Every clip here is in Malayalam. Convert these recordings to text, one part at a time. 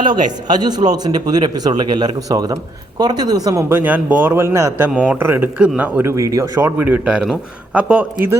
ഹലോ ഗൈസ് അജൂസ് വ്ളോഗ്സിന്റെ പുതിയൊരു എപ്പിസോഡിലേക്ക് എല്ലാവർക്കും സ്വാഗതം. കുറച്ച് ദിവസം മുമ്പ് ഞാൻ ബോർവെലിനകത്തെ മോട്ടർ എടുക്കുന്ന ഒരു വീഡിയോ ഷോർട്ട് വീഡിയോ ഇട്ടായിരുന്നു. അപ്പോൾ ഇത്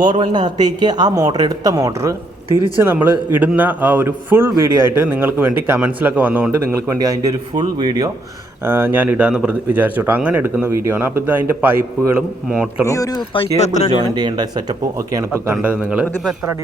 ബോർവെലിനകത്തേക്ക് ആ മോട്ടർ എടുത്ത മോട്ടർ തിരിച്ച് നമ്മൾ ഇടുന്ന ആ ഒരു ഫുൾ വീഡിയോ ആയിട്ട് നിങ്ങൾക്ക് വേണ്ടി കമൻസിലൊക്കെ വന്നുകൊണ്ട് നിങ്ങൾക്ക് വേണ്ടി അതിന്റെ ഒരു ഫുൾ വീഡിയോ ഞാൻ ഇടാമെന്ന് പ്രതി- വിചാരിച്ചു കേട്ടോ അങ്ങനെ എടുക്കുന്ന വീഡിയോ ആണ്. അപ്പോൾ ഇത് അതിന്റെ പൈപ്പുകളും മോട്ടറും കേബിൾ ജോയിൻ ചെയ്യേണ്ട സെറ്റപ്പും ഒക്കെയാണ് ഇപ്പോൾ കണ്ടത് നിങ്ങൾ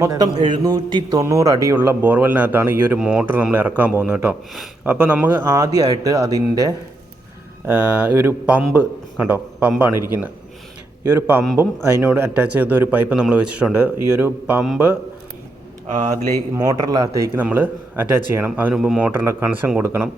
മൊത്തം എഴുന്നൂറ്റി തൊണ്ണൂറ് അടിയുള്ള ബോർവെല്ലിനകത്താണ് ഈ ഒരു മോട്ടർ നമ്മൾ ഇറക്കാൻ പോകുന്നത് കേട്ടോ. അപ്പോൾ നമുക്ക് ആദ്യമായിട്ട് അതിന്റെ ഒരു പമ്പ് കണ്ടോ? പമ്പാണ് ഇരിക്കുന്നത്. ഈ ഒരു പമ്പും അതിനോട് അറ്റാച്ച് ചെയ്ത ഒരു പൈപ്പ് നമ്മൾ വെച്ചിട്ടുണ്ട്. ഈ ഒരു പമ്പ് അതിലെ മോട്ടറിനകത്തേക്ക് നമ്മൾ അറ്റാച്ച് ചെയ്യണം. അതിനു മുമ്പ് മോട്ടറിന്റെ കണക്ഷൻ കൊടുക്കണം.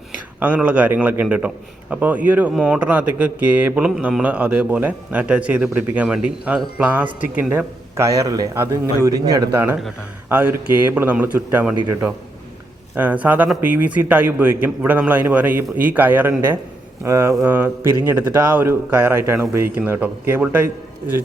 അങ്ങനെയുള്ള കാര്യങ്ങളൊക്കെ ഉണ്ട് കേട്ടോ. അപ്പോൾ ഈ ഒരു മോട്ടറിനകത്തേക്ക് കേബിളും നമ്മൾ അതേപോലെ അറ്റാച്ച് ചെയ്ത് പിടിപ്പിക്കാൻ വേണ്ടി ആ പ്ലാസ്റ്റിക്കിന്റെ കയറില്ലേ അത് ഇങ്ങനെ ഉരിഞ്ഞെടുത്താണ് ആ ഒരു കേബിൾ നമ്മൾ ചുറ്റാൻ വേണ്ടിയിട്ട് കേട്ടോ. സാധാരണ പി വി സി ടൈ ഉപയോഗിക്കും. ഇവിടെ നമ്മൾ അതിന് പകരം ഈ ഈ കയറിന്റെ പിരിഞ്ഞെടുത്തിട്ട് ആ ഒരു കയറായിട്ടാണ് ഉപയോഗിക്കുന്നത് കേട്ടോ. കേബിൾ ടൈ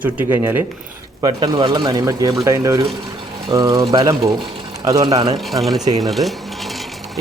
ചുറ്റിക്കഴിഞ്ഞാൽ പെട്ടെന്ന് വെള്ളം നനയുമ്പോൾ കേബിൾ ടൈന്റെ ഒരു ബലം പോവും. അതുകൊണ്ടാണ് അങ്ങനെ ചെയ്യുന്നത്.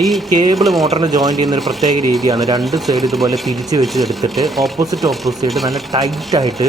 ഈ കേബിൾ മോട്ടറിന് ജോയിൻ ചെയ്യുന്ന ഒരു പ്രത്യേക രീതിയാണ് രണ്ട് സൈഡ് ഇതുപോലെ തിരിച്ച് വെച്ച് എടുത്തിട്ട് ഓപ്പോസിറ്റ് ഓപ്പോസിറ്റ് നല്ല ടൈറ്റായിട്ട്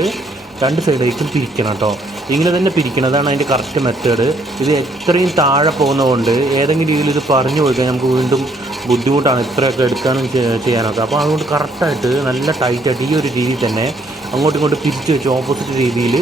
രണ്ട് സൈഡിലേക്കും പിരിക്കണം കേട്ടോ. ഇങ്ങനെ തന്നെ പിരിക്കണം. അതാണ് അതിന്റെ കറക്റ്റ് മെത്തേഡ്. ഇത് എത്രയും താഴെ പോകുന്നതുകൊണ്ട് ഏതെങ്കിലും രീതിയിൽ ഇത് പറഞ്ഞു കൊടുക്കാൻ നമുക്ക് വീണ്ടും ബുദ്ധിമുട്ടാണ് ഇത്രയൊക്കെ എടുക്കാനും ചെയ്യാനൊക്കെ. അപ്പോൾ അതുകൊണ്ട് കറക്റ്റായിട്ട് നല്ല ടൈറ്റായിട്ട് ഈ ഒരു രീതിയിൽ തന്നെ അങ്ങോട്ടും ഇങ്ങോട്ടും പിരിച്ച് വെച്ച് ഓപ്പോസിറ്റ് രീതിയിൽ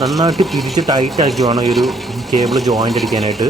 നന്നായിട്ട് തിരിച്ച് ടൈറ്റാക്കി വേണം ഈ ഒരു കേബിൾ ജോയിന്റ് അടിക്കാനായിട്ട്.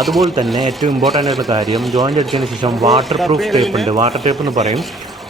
അതുപോലെ തന്നെ ഏറ്റവും ഇമ്പോർട്ടന്റ് ആയിട്ടുള്ള കാര്യം ജോയിന്റ് അടിച്ചതിന് ശേഷം വാട്ടർ പ്രൂഫ് ടേപ്പ് ഉണ്ട്. വാട്ടർ ടേപ്പ് എന്ന് പറയും.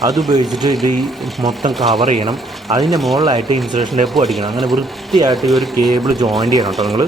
അത് ഉപയോഗിച്ചിട്ട് ഇത് ഈ മൊത്തം കവർ ചെയ്യണം. അതിന്റെ മുകളിലായിട്ട് ഇൻസുലേഷൻ ടേപ്പ് അടിക്കണം. അങ്ങനെ വൃത്തിയായിട്ട് ഈ ഒരു കേബിൾ ജോയിന്റ് ചെയ്യണം കേട്ടോ നിങ്ങൾ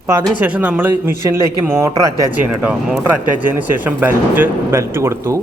അപ്പോൾ അതിനുശേഷം നമ്മൾ മെഷീനിലേക്ക് മോട്ടർ അറ്റാച്ച് ചെയ്യണം കേട്ടോ. മോട്ടർ അറ്റാച്ച് ചെയ്തതിന് ശേഷം ബെൽറ്റ് ബെൽറ്റ് കൊടുത്തു.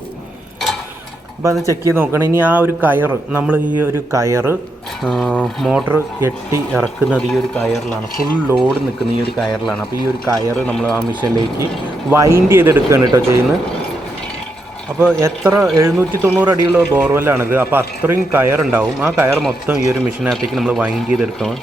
അപ്പോൾ അത് ചെക്ക് ചെയ്ത് നോക്കണം. ഇനി ആ ഒരു കയർ നമ്മൾ ഈ ഒരു കയർ മോട്ടർ കെട്ടി ഇറക്കുന്നത് ഈ ഒരു കയറിലാണ്. ഫുൾ ലോഡ് നിൽക്കുന്ന ഈ ഒരു കയറിലാണ്. അപ്പോൾ ഈ ഒരു കയർ നമ്മൾ ആ മിഷനിലേക്ക് വൈൻഡ് ചെയ്തെടുക്കുകയാണ് കേട്ടോ ചെയ്യുന്നത്. അപ്പോൾ എത്ര എഴുന്നൂറ്റി തൊണ്ണൂറ് അടിയുള്ള ബോർവെല്ലാണിത് അപ്പോൾ അത്രയും കയർ ഉണ്ടാവും ആ കയർ മൊത്തം ഈ ഒരു മെഷീനകത്തേക്ക് നമ്മൾ വൈൻഡ് ചെയ്തെടുക്കണം.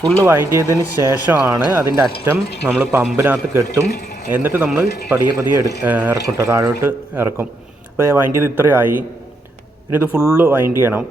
ഫുള്ള് വൈൻഡ് ചെയ്തതിന് ശേഷമാണ് അതിന്റെ അറ്റം നമ്മൾ പമ്പിനകത്ത് കെട്ടും. എന്നിട്ട് നമ്മൾ പതിയെ പതിയെ എടു ഇറക്കും കേട്ടോ താഴോട്ട് ഇറക്കും. അപ്പോൾ വൈൻഡ് ചെയ്ത് ഇത്രയായി ഇനി ഇത് ഫുള്ള് വൈൻഡ് ചെയ്യണം.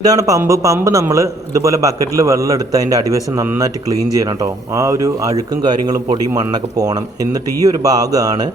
ഇതാണ് പമ്പ്. പമ്പ് നമ്മൾ ഇതുപോലെ ബക്കറ്റിൽ വെള്ളം എടുത്ത് അതിന്റെ അടിവശം നന്നായിട്ട് ക്ലീൻ ചെയ്യണം കേട്ടോ ആ ഒരു അഴുക്കും കാര്യങ്ങളും പൊടിയും മണ്ണൊക്കെ പോകണം എന്നിട്ട് ഈ ഒരു ഭാഗമാണ്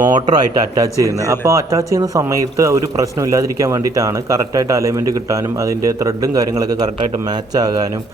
മോട്ടറായിട്ട് അറ്റാച്ച് ചെയ്യുന്നത്. അപ്പോൾ അറ്റാച്ച് ചെയ്യുന്ന സമയത്ത് ഒരു പ്രശ്നം ഇല്ലാതിരിക്കാൻ വേണ്ടിയിട്ടാണ് കറക്റ്റായിട്ട് അലൈൻമെന്റ് കിട്ടാനും അതിന്റെ ത്രെഡും കാര്യങ്ങളൊക്കെ കറക്റ്റായിട്ട് മാച്ച് ആകാനും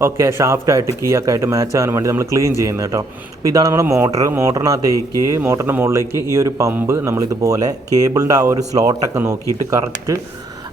ഒക്കെ ഷാഫ്റ്റായിട്ട് കീ ഒക്കെ ആയിട്ട് മാച്ച് ആകാൻ വേണ്ടി നമ്മൾ ക്ലീൻ ചെയ്യുന്നത് കേട്ടോ അപ്പോൾ ഇതാണ് നമ്മുടെ മോട്ടർ മോട്ടറിനകത്തേക്ക് മോട്ടറിന്റെ മുകളിലേക്ക് ഈ ഒരു പമ്പ് നമ്മളിതുപോലെ കേബിളിന്റെ ആ ഒരു സ്ലോട്ടൊക്കെ നോക്കിയിട്ട് കറക്റ്റ്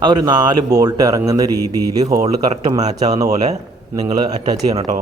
ആ ഒരു നാല് ബോൾട്ട് ഇറങ്ങുന്ന രീതിയിൽ ഹോളിൽ കറക്റ്റ് മാച്ച് ആകുന്ന പോലെ നിങ്ങൾ അറ്റാച്ച് ചെയ്യണം കേട്ടോ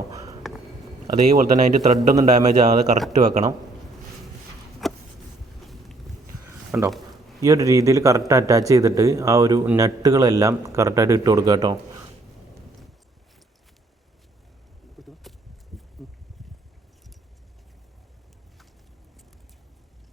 അതേപോലെ തന്നെ അതിന്റെ ത്രെഡൊന്നും ഡാമേജ് ആകാതെ കറക്റ്റ് വെക്കണം. കണ്ടോ? ഈ ഒരു രീതിയിൽ കറക്റ്റ് അറ്റാച്ച് ചെയ്തിട്ട് ആ ഒരു നട്ടുകളെല്ലാം കറക്റ്റായിട്ട് ഇട്ട് കൊടുക്കുക കേട്ടോ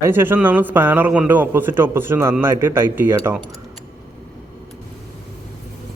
അതിനുശേഷം നമ്മൾ സ്പാനർ കൊണ്ട് ഓപ്പോസിറ്റ് ഓപ്പോസിറ്റ് നന്നായിട്ട് ടൈറ്റ് ചെയ്യാം കേട്ടോ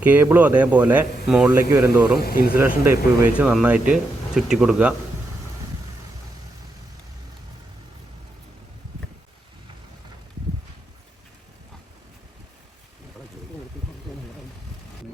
കേബിളും അതേപോലെ മുകളിലേക്ക് വരുന്തോറും ഇൻസുലേഷൻ ടേപ്പ് ഉപയോഗിച്ച് നന്നായിട്ട് ചുറ്റി കൊടുക്കുക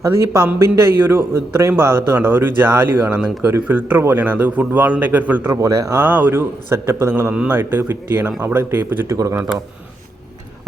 അത് ഈ പമ്പിന്റെ ഈ ഒരു ഇത്രയും ഭാഗത്ത് കണ്ടോ ഒരു ജാലി കാണാം നിങ്ങൾക്ക്. ഒരു ഫിൽറ്റർ പോലെയാണ്. അത് ഫുട്ബോളിന്റെ ഒക്കെ ഒരു ഫിൽറ്റർ പോലെ. ആ ഒരു സെറ്റപ്പ് നിങ്ങൾ നന്നായിട്ട് ഫിറ്റ് ചെയ്യണം. അവിടെ ടേപ്പ് ചുറ്റി കൊടുക്കണം കേട്ടോ.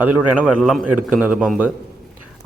അതിലൂടെയാണ് വെള്ളം എടുക്കുന്നത് പമ്പ്.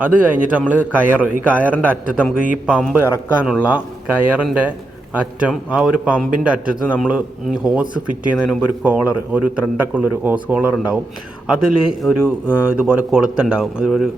അത് കഴിഞ്ഞിട്ട് നമ്മൾ കയർ ഈ കയറിന്റെ അറ്റത്ത് നമുക്ക് ഈ പമ്പ് ഇറക്കാനുള്ള കയറിന്റെ അറ്റം ആ ഒരു പമ്പിന്റെ അറ്റത്ത് നമ്മൾ ഹോസ് ഫിറ്റ് ചെയ്യുന്നതിന് മുമ്പ് ഒരു കോളർ ഒരു ത്രെഡൊക്കെ ഉള്ളൊരു ഹോസ് കോളർ ഉണ്ടാവും. അതിൽ ഒരു ഇതുപോലെ കൊളുത്തുണ്ടാവും. ഒരു-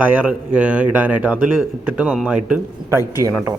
കയർ ഇടാനായിട്ട്. അതിൽ ഇട്ടിട്ട് നന്നായിട്ട് ടൈറ്റ് ചെയ്യണം കേട്ടോ.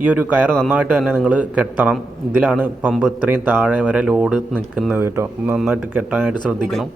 ഈ ഒരു കയർ നന്നായിട്ട് തന്നെ നിങ്ങൾ കെട്ടണം. ഇതിലാണ് പമ്പ് ഇത്രയും താഴെ വരെ ലോഡ് നിൽക്കുന്നത് കേട്ടോ. നന്നായിട്ട് കെട്ടാനായിട്ട് ശ്രദ്ധിക്കണം.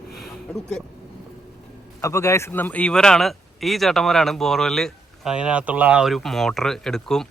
അപ്പോൾ ഗൈസ് ഇവരാണ് ഈ ചേട്ടന്മാരാണ് ബോർവെൽ അതിനകത്തുള്ള ആ ഒരു മോട്ടർ എടുക്കും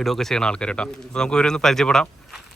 ഇടുകയൊക്കെ ചെയ്യുന്ന ആൾക്കാർ കേട്ടോ. അപ്പോൾ നമുക്ക് ഇവരൊന്ന് പരിചയപ്പെടാം.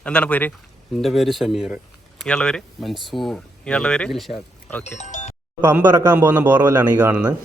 എന്താണ് പേര്? എന്റെ പേര് ഷമീർ. ഇയാളുടെ പേര്? മൻസൂർ. ഇയാളുടെ പേര്? ദിൽഷാദ്. ഓക്കെ. പമ്പ് ഇറക്കാൻ പോകുന്ന ബോർവെല്ലാണ് ഈ കാണുന്നത്.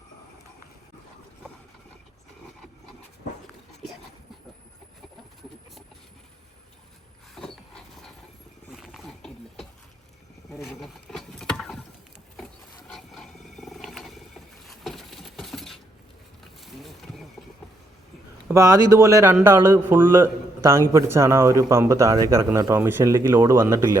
അപ്പോൾ ആദ്യം ഇതുപോലെ രണ്ടാൾ ഫുള്ള് താങ്ങി പിടിച്ചാണ് ആ ഒരു പമ്പ് താഴേക്ക് ഇറക്കുന്നത് കേട്ടോ. മെഷീനിലേക്ക് ലോഡ് വന്നിട്ടില്ല.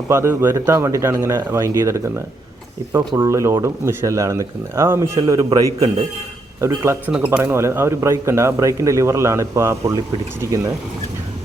അപ്പോൾ അത് വരുത്താൻ വേണ്ടിയിട്ടാണ് ഇങ്ങനെ വൈൻഡ് ചെയ്തെടുക്കുന്നത്. ഇപ്പോൾ ഫുള്ള് ലോഡും മിഷനിലാണ് നിൽക്കുന്നത്. ആ മിഷനിൽ ഒരു ബ്രേക്ക് ഉണ്ട്. ഒരു ക്ലച്ച് എന്നൊക്കെ പറയുന്ന പോലെ ആ ഒരു ബ്രേക്ക് ഉണ്ട്. ആ ബ്രേക്കിന്റെ ലിവറിലാണ് ഇപ്പോൾ ആ പുള്ളി പിടിച്ചിരിക്കുന്നത്.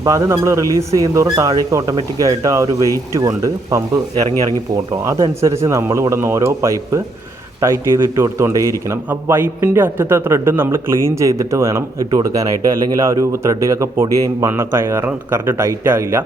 അപ്പോൾ അത് നമ്മൾ റിലീസ് ചെയ്യുന്നതോറും താഴേക്ക് ഓട്ടോമാറ്റിക്കായിട്ട് ആ ഒരു വെയിറ്റ് കൊണ്ട് പമ്പ് ഇറങ്ങി ഇറങ്ങി പോകട്ടോ അതനുസരിച്ച് നമ്മൾ ഇവിടെ നിന്ന് ഓരോ പൈപ്പ് ടൈറ്റ് ചെയ്ത് ഇട്ട് കൊടുത്തുകൊണ്ടേയിരിക്കണം. അപ്പോൾ പൈപ്പിന്റെ അറ്റത്തെ ത്രെഡ് നമ്മൾ ക്ലീൻ ചെയ്തിട്ട് വേണം ഇട്ട് കൊടുക്കാനായിട്ട്. അല്ലെങ്കിൽ ആ ഒരു ത്രെഡിലൊക്കെ പൊടിയും മണ്ണൊക്കെ കാരണം കറക്റ്റ് ടൈറ്റ് ആയില്ല.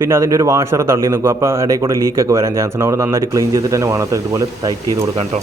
പിന്നെ അതിന്റെ ഒരു വാഷർ തള്ളി നിൽക്കും. അപ്പോൾ ഇടയിൽ കൂടെ ലീക്കൊക്കെ വരാൻ ചാൻസ് ഉണ്ട്. അവിടെ നന്നായിട്ട് ക്ലീൻ ചെയ്തിട്ട് തന്നെ വേണം ഇതുപോലെ ടൈറ്റ് ചെയ്ത് കൊടുക്കാൻ കേട്ടോ.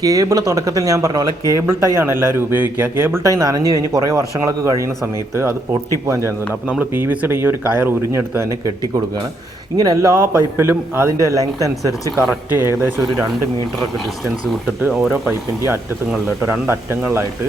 കേബിൾ തുടക്കത്തിൽ ഞാൻ പറഞ്ഞ പോലെ കേബിൾ ടൈ ആണ് എല്ലാവരും ഉപയോഗിക്കുക. കേബിൾ ടൈ നനഞ്ഞു കഴിഞ്ഞ് കുറേ വർഷങ്ങളൊക്കെ കഴിയുന്ന സമയത്ത് അത് പൊട്ടിപ്പോകാൻ ചാൻസ് ഉണ്ട്. അപ്പോൾ നമ്മൾ പി വി സിയുടെ ഈ ഒരു കയർ ഉരിഞ്ഞെടുത്ത് തന്നെ കെട്ടിക്കൊടുക്കുകയാണ്. ഇങ്ങനെ എല്ലാ പൈപ്പിലും അതിന്റെ ലെങ്ത് അനുസരിച്ച് കറക്റ്റ് ഏകദേശം ഒരു രണ്ട് മീറ്ററൊക്കെ ഡിസ്റ്റൻസ് വിട്ടിട്ട് ഓരോ പൈപ്പിന്റെയും അറ്റത്തുങ്ങളിൽ കേട്ടോ രണ്ട് അറ്റങ്ങളിലായിട്ട്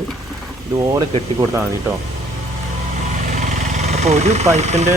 ഇതുപോലെ കെട്ടിക്കൊടുത്താൽ മതി കേട്ടോ. അപ്പോൾ ഒരു പൈപ്പിന്റെ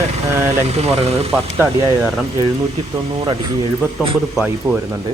ലെങ്ത് എന്ന് പറയുന്നത് പത്ത് അടിയായ കാരണം എഴുന്നൂറ്റി തൊണ്ണൂറ് അടിക്ക് എഴുപത്തൊമ്പത് പൈപ്പ് വരുന്നുണ്ട്.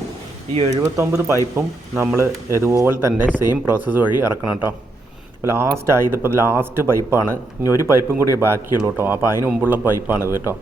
ഈ എഴുപത്തൊമ്പത് പൈപ്പും നമ്മൾ ഇതുപോലെ തന്നെ സെയിം പ്രോസസ്സ് വഴി ഇറക്കണം കേട്ടോ ലാസ്റ്റ് ആയി ഇതിപ്പോൾ ലാസ്റ്റ് പൈപ്പാണ്. ഇനി ഒരു പൈപ്പും കൂടി ബാക്കിയുള്ളൂ കേട്ടോ അപ്പോൾ അതിന് മുമ്പുള്ള പൈപ്പാണിത് കേട്ടോ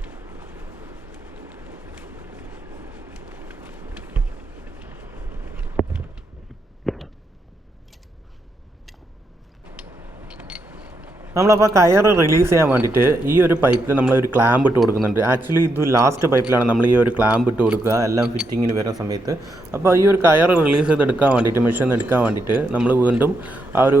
നമ്മളപ്പോൾ കയർ റിലീസ് ചെയ്യാൻ വേണ്ടിയിട്ട് ഈ ഒരു പൈപ്പിൽ നമ്മൾ ഒരു ക്ലാമ്പ് ഇട്ട് കൊടുക്കുന്നുണ്ട്. ആക്ച്വലി ഇത് ലാസ്റ്റ് പൈപ്പിലാണ് നമ്മൾ ഈ ഒരു ക്ലാമ്പ് ഇട്ട് കൊടുക്കുക. എല്ലാം ഫിറ്റിങ്ങിന് വരുന്ന സമയത്ത്. അപ്പോൾ ഈ ഒരു കയർ റിലീസ് ചെയ്തെടുക്കാൻ വേണ്ടിയിട്ട് മെഷീൻ എടുക്കാൻ വേണ്ടിയിട്ട് നമ്മൾ വീണ്ടും ആ ഒരു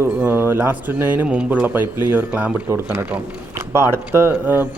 ലാസ്റ്റിനതിന് മുമ്പുള്ള പൈപ്പിൽ ഈ ഒരു ക്ലാമ്പ് ഇട്ട് കൊടുക്കണം കേട്ടോ അപ്പോൾ അടുത്ത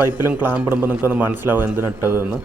പൈപ്പിലും ക്ലാമ്പ് ഇടുമ്പോൾ നിങ്ങൾക്കൊന്ന് മനസ്സിലാവും എന്തിനിട്ടതെന്ന്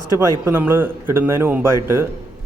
ലാസ്റ്റ് പൈപ്പ് നമ്മൾ ഇടുന്നതിന് മുമ്പായിട്ട്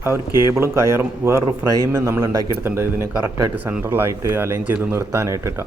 ആ ഒരു കേബിളും കയറും വേറൊരു ഫ്രെയിം നമ്മൾ ഉണ്ടാക്കിയെടുത്തിട്ടുണ്ട്. ഇതിന് കറക്റ്റായിട്ട് സെൻട്രലായിട്ട് അലൈൻ ചെയ്ത് നിർത്താനായിട്ട് കേട്ടോ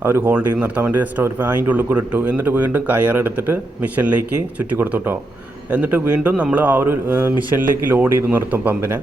ആ ഒരു ഹോൾഡ് ചെയ്ത് നിർത്താൻ വേണ്ടി ജസ്റ്റ് ഒരു അതിന്റെ ഉള്ളിൽ കൂടെ ഇട്ടു. എന്നിട്ട് വീണ്ടും കയർ എടുത്തിട്ട് മിഷനിലേക്ക് ചുറ്റി കൊടുത്തു കേട്ടോ എന്നിട്ട് വീണ്ടും നമ്മൾ ആ ഒരു മിഷനിലേക്ക് ലോഡ് ചെയ്ത് നിർത്തും പമ്പിനെ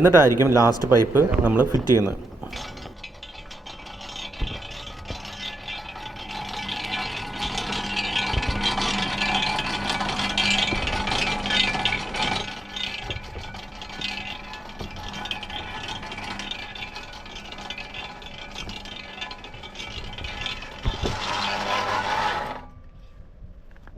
എന്നിട്ടായിരിക്കും ലാസ്റ്റ് പൈപ്പ് നമ്മൾ ഫിറ്റ് ചെയ്യുന്നത്.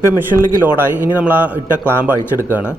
ഇപ്പോൾ മെഷീനിലേക്ക് ലോഡായി. ഇനി നമ്മൾ ആ ഇട്ട ക്ലാമ്പ് അഴിച്ചെടുക്കുകയാണ്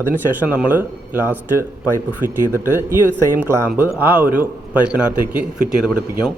അതിനുശേഷം നമ്മൾ ലാസ്റ്റ് പൈപ്പ് ഫിറ്റ് ചെയ്തിട്ട് ഈ സെയിം ക്ലാമ്പ് ആ ഒരു പൈപ്പിനകത്തേക്ക് ഫിറ്റ് ചെയ്ത് പിടിപ്പിക്കും.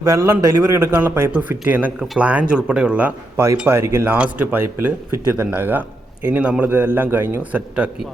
വെള്ളം ഡെലിവറി എടുക്കാനുള്ള പൈപ്പ് ഫിറ്റ് ചെയ്യുന്ന ഫ്ലാഞ്ച് ഉൾപ്പെടെയുള്ള പൈപ്പായിരിക്കും ലാസ്റ്റ് പൈപ്പിൽ ഫിറ്റ് ചെയ്തിട്ടുണ്ടാകുക ഇനി നമ്മളിതെല്ലാം കഴിഞ്ഞു സെറ്റാക്കി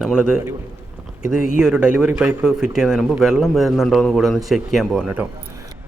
നമ്മളിത് ഇത് ഈ ഒരു ഡെലിവറി പൈപ്പ് ഫിറ്റ് ചെയ്യുന്നതിന് മുമ്പ് വെള്ളം വരുന്നുണ്ടോ എന്ന് കൂടെ ഒന്ന് ചെക്ക് ചെയ്യാൻ പോകണം കേട്ടോ.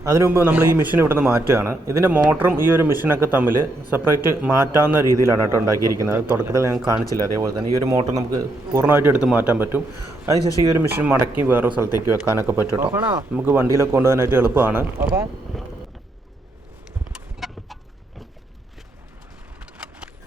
അതിനു മുമ്പ് നമ്മൾ ഈ മെഷീൻ ഇവിടുന്ന് മാറ്റുകയാണ്. ഇതിന്റെ മോട്ടറും ഈ ഒരു മെഷീനൊക്കെ തമ്മിൽ സെപ്പറേറ്റ് മാറ്റാവുന്ന രീതിയിലാണ് കേട്ടോ ഉണ്ടാക്കിയിരിക്കുന്നത്. തുടക്കത്തിൽ ഞാൻ കാണിച്ചില്ല. അതേപോലെ തന്നെ ഈ ഒരു മോട്ടർ നമുക്ക് പൂർണമായിട്ട് എടുത്ത് മാറ്റാൻ പറ്റും. അതിനുശേഷം ഈ ഒരു മെഷീൻ മടക്കി വേറൊരു സ്ഥലത്തേക്ക് വെക്കാനൊക്കെ പറ്റും കേട്ടോ. നമുക്ക് വണ്ടിയിലൊക്കെ കൊണ്ടുപോകാനായിട്ട് എളുപ്പമാണ്.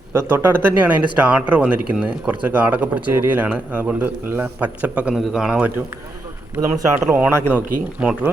ഇപ്പോൾ തൊട്ടടുത്ത് തന്നെയാണ് അതിന്റെ സ്റ്റാർട്ടർ വന്നിരിക്കുന്നത്. കുറച്ച് കാടൊക്കെ പിടിച്ച ഏരിയയിലാണ്. അതുകൊണ്ട് നല്ല പച്ചപ്പൊക്കെ നിങ്ങൾക്ക് കാണാൻ പറ്റും. അപ്പോൾ നമ്മൾ സ്റ്റാർട്ടർ ഓണാക്കി നോക്കി. മോട്ടർ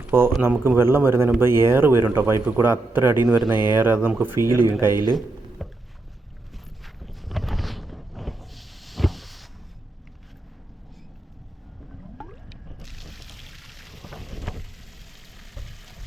അപ്പോൾ നമുക്ക് വെള്ളം വരുന്നതിന് മുമ്പ് എയർ വരും കേട്ടോ പൈപ്പിൽ കൂടെ അത്ര അടിയിൽ നിന്ന് വരുന്ന എയർ അത് നമുക്ക് ഫീൽ ചെയ്യും കയ്യിൽ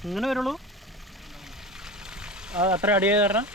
ഇങ്ങനെ വരുള്ളൂ. അത്ര അടിയായ കാരണം?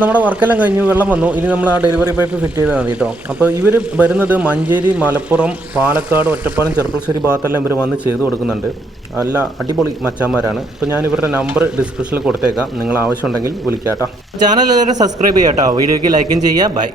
നമ്മുടെ വർക്കെല്ലാം കഴിഞ്ഞു വെള്ളം വന്നു. ഇനി നമ്മൾ ആ ഡെലിവറി പൈപ്പ് ഫിറ്റ് ചെയ്താൽ മതി കേട്ടോ അപ്പോൾ ഇവർ വരുന്നത് മഞ്ചേരി മലപ്പുറം പാലക്കാട് ഒറ്റപ്പാലം ചെറുപ്പശ്ശേരി ഭാഗത്തെല്ലാം ഇവർ വന്ന് ചെയ്തു കൊടുക്കുന്നുണ്ട്. നല്ല അടിപൊളി മച്ചാന്മാരാണ്. അപ്പോൾ ഞാൻ ഇവരുടെ നമ്പർ ഡിസ്ക്രിപ്ഷനിൽ കൊടുത്തേക്കാം. നിങ്ങൾ ആവശ്യമുണ്ടെങ്കിൽ വിളിക്കാം കേട്ടോ ചാനൽ എല്ലാവരും സബ്സ്ക്രൈബ് ചെയ്യാം കേട്ടോ വീഡിയോയ്ക്ക് ലൈക്കും ചെയ്യുക. ബൈ.